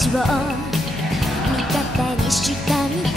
私を味方にしたみ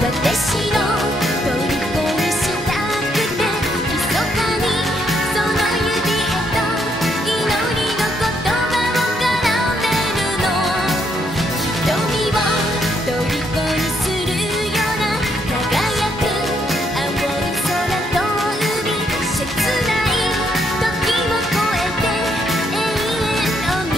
私の